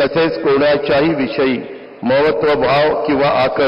तसेच कोणाच्याही विषयी महत्वभाव किंवा आकर्ष